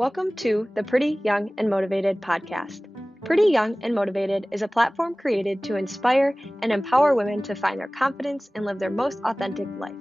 Welcome to the Pretty Young and Motivated podcast. Pretty Young and Motivated is a platform created to inspire and empower women to find their confidence and live their most authentic life.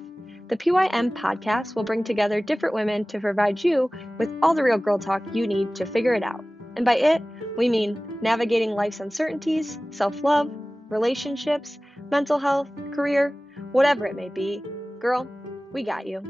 The PYM podcast will bring together different women to provide you with all the real girl talk you need to figure it out. And by it, we mean navigating life's uncertainties, self love, relationships, mental health, career, whatever it may be. Girl, we got you.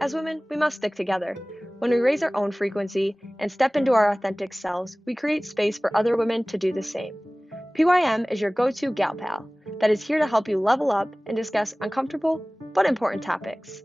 As women, we must stick together. When we raise our own frequency and step into our authentic selves, we create space for other women to do the same. PYM is your go to gal pal that is here to help you level up and discuss uncomfortable but important topics.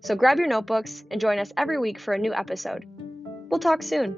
So grab your notebooks and join us every week for a new episode. We'll talk soon.